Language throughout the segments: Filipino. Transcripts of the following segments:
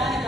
organic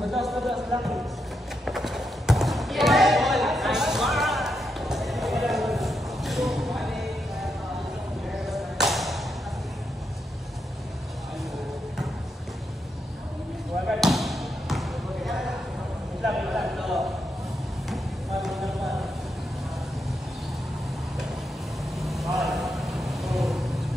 Pedas, pedas, pedas. Yeah.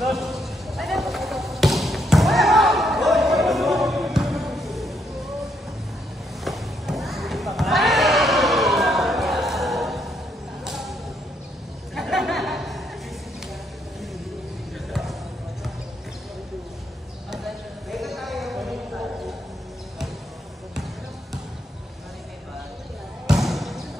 Seven.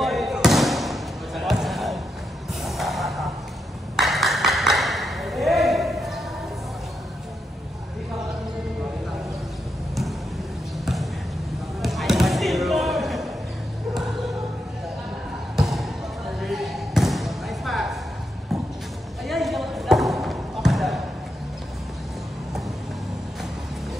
Thank you.